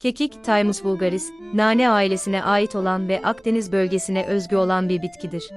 Kekik, Thymus vulgaris, nane ailesine ait olan ve Akdeniz bölgesine özgü olan bir bitkidir.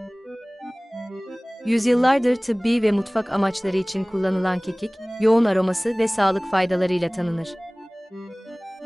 Yüzyıllardır tıbbi ve mutfak amaçları için kullanılan kekik, yoğun aroması ve sağlık faydalarıyla tanınır.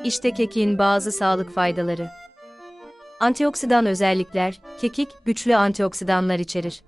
İşte kekiğin bazı sağlık faydaları. Antioksidan özellikler, kekik güçlü antioksidanlar içerir.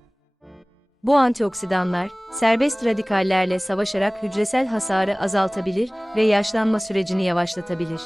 Bu antioksidanlar, serbest radikallerle savaşarak hücresel hasarı azaltabilir ve yaşlanma sürecini yavaşlatabilir.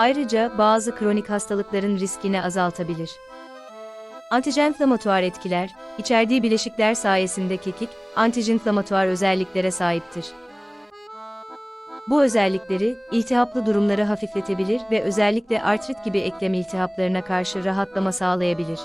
Ayrıca bazı kronik hastalıkların riskini azaltabilir. Antijenflamatuar etkiler, içerdiği bileşikler sayesinde kekik, antijinflamatuar özelliklere sahiptir. Bu özellikleri, iltihaplı durumları hafifletebilir ve özellikle artrit gibi eklem iltihaplarına karşı rahatlama sağlayabilir.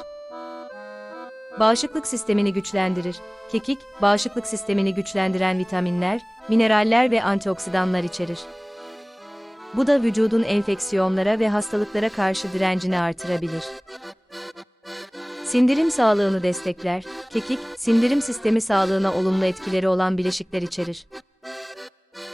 Bağışıklık sistemini güçlendirir. Kekik, bağışıklık sistemini güçlendiren vitaminler, mineraller ve antioksidanlar içerir. Bu da vücudun enfeksiyonlara ve hastalıklara karşı direncini artırabilir. Sindirim sağlığını destekler. Kekik, sindirim sistemi sağlığına olumlu etkileri olan bileşikler içerir.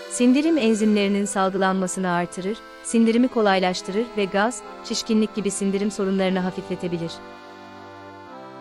Sindirim enzimlerinin salgılanmasını artırır, sindirimi kolaylaştırır ve gaz, şişkinlik gibi sindirim sorunlarını hafifletebilir.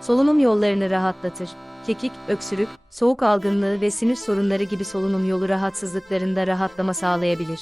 Solunum yollarını rahatlatır. Kekik, öksürük, soğuk algınlığı ve sinüs sorunları gibi solunum yolu rahatsızlıklarında rahatlama sağlayabilir.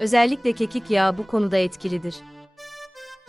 Özellikle kekik yağı bu konuda etkilidir.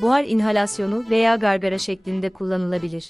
Buhar inhalasyonu veya gargara şeklinde kullanılabilir.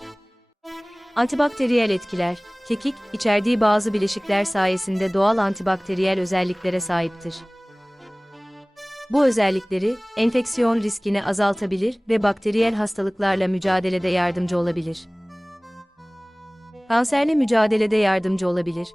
Antibakteriyel etkiler, kekik, içerdiği bazı bileşikler sayesinde doğal antibakteriyel özelliklere sahiptir. Bu özellikleri, enfeksiyon riskini azaltabilir ve bakteriyel hastalıklarla mücadelede yardımcı olabilir. Kanserle mücadelede yardımcı olabilir.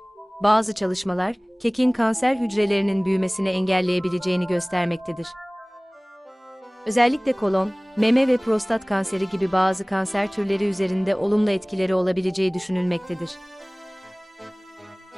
Bazı çalışmalar, kekin kanser hücrelerinin büyümesini engelleyebileceğini göstermektedir. Özellikle kolon, meme ve prostat kanseri gibi bazı kanser türleri üzerinde olumlu etkileri olabileceği düşünülmektedir.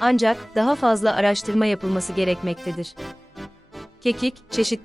Ancak daha fazla araştırma yapılması gerekmektedir. Kekik, çeşitli